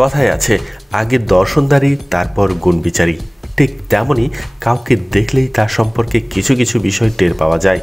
কথায় আছে, আগে দর্শনদারি, তারপর গুণ বিচারী ঠিক তেমনই কাউকে দেখলেই তার সম্পর্কে কিছু কিছু বিষয় টের পাওয়া যায়।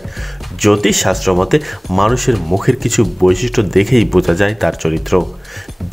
জ্যোতিষশাস্ত্র মতে মানুষের মুখের কিছু বৈশিষ্ট্য দেখেই বোঝা যায় তার চরিত্র।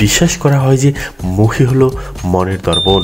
বিশ্বাস করা হয় যে মুখে হলো মনের দর্পণ।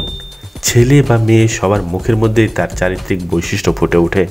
ছেলে বা মেয়ে সবার মুখের মধ্যেই তার চারিত্রিক বৈশিষ্ট্য ফুটে ওঠে।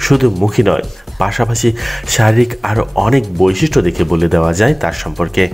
শুধু মুখই নয়, পাশাপাশি শারীরিক আরও অনেক বৈশিষ্ট্য দেখে বলে দেওয়া যায় তার সম্পর্কে।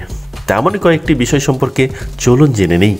তেমনই কয়েকটি বিষয় সম্পর্কে চলুন জেনে নেই.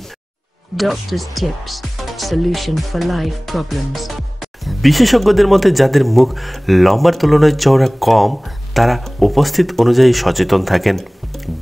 বিশেষজ্ঞদের মতে যাদের মুখ লম্বার তুলনায় চওড়া কম তারা উপস্থিত অনুযায়ী সচেতন থাকেন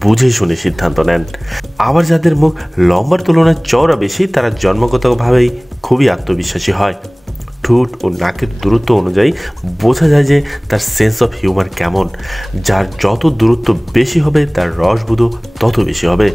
বুঝে শুনে সিদ্ধান্ত নেন। আবার যাদের মুখ লম্বার তুলনায় চওড়া বেশি তারা জন্মগতভাবেই খুবই আত্মবিশ্বাসী হয়। ঠোঁট ও নাকের দূরত্ব অনুযায়ী বোঝা যায় যে তার সেন্স অফ হিউমার কেমন। যার যত দূরত্ব বেশি হবে, তার রসবোধও তত বেশি হবে।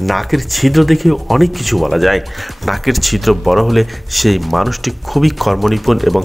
নাকের ছিদ্র দেখে অনেক কিছু বলা যায়। নাকের ছিদ্র বড় হলে সেই মানুষটি খুবই কর্মনিপুণ এবং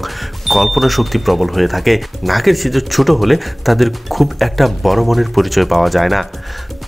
কল্পনা শক্তি প্রবল হয়ে থাকে। নাকের ছিদ্র ছোট হলে তাদের খুব একটা বড় মনের পরিচয় পাওয়া যায় না।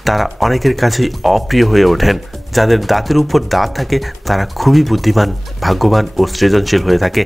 তারা অনেকের কাছেই অপ্রিয় হয়ে ওঠেন। যাদের দাঁতের উপর দাঁত থাকে, তারা খুবই বুদ্ধিমান, ভাগ্যবান ও সৃজনশীল হয়ে থাকে।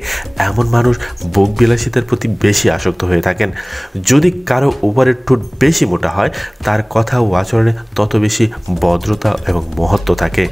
এমন মানুষ বিলাসিতার প্রতি বেশি আসক্ত হয়ে থাকেন। যদি কারও উপরের ঠোঁট বেশি মোটা হয়, তার কথা ও আচরণে তত বেশি ভদ্রতা এবং মহত্ব থাকে।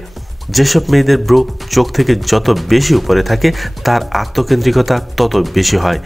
যেসব মেয়েদের ব্রো চোখ থেকে যত বেশি উপরে থাকে, তার আত্মকেন্দ্রিকতা তত বেশি হয়।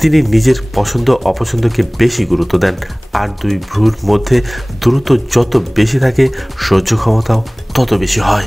তিনি নিজের পছন্দ, অপছন্দকে বেশি গুরুত্ব দেন। আর দুই ভ্রুর মধ্যে দ্রুত যত বেশি থাকে, সহ্য ক্ষমতাও তত বেশি হয়।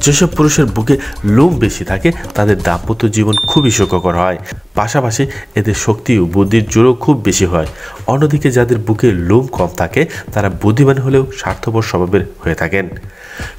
যেসব পুরুষের বুকে লোম বেশি থাকে, তাদের দাম্পত্য জীবন খুবই সুখকর হয়। পাশাপাশি এদের শক্তি ও বুদ্ধির জোরও খুব বেশি হয়। অন্যদিকে যাদের বুকে লোম কম থাকে, তারা বুদ্ধিমান হলেও স্বার্থপর স্বভাবের হয়ে থাকেন।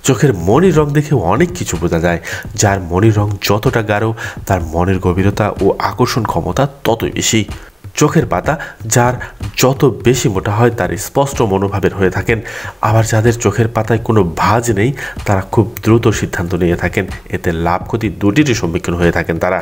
চোখের মনির রং দেখে অনেক কিছু বোঝা যায়। যার মনির রং যতটা গাঢ়, তার মনের গভীরতা ও আকর্ষণ ক্ষমতা ততই বেশি। চোখের পাতা, যার যত বেশি মোটা হয় তার স্পষ্ট মনোভাবের হয়ে থাকেন। আবার যাদের চোখের পাতায় কোনো ভাঁজ নেই, তারা খুব দ্রুত সিদ্ধান্ত নিয়ে থাকেন। এতে লাভ ক্ষতি দুটিরই সম্মুখীন হয়ে থাকেন তারা।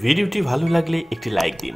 ভিডিওটি ভালো লাগলে একটি লাইক দিন।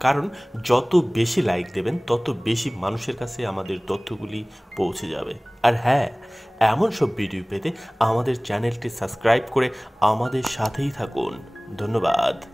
কারণ যত বেশি লাইক দেবেন, তত বেশি মানুষের কাছে আমাদের তথ্যগুলি পৌঁছে যাবে। আর হ্যাঁ এমন সব ভিডিও পেতে আমাদের চ্যানেলটি সাবস্ক্রাইব করে আমাদের সাথেই থাকুন। ধন্যবাদ।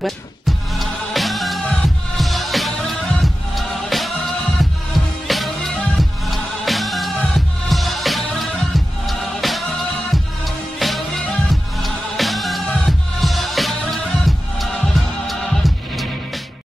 What?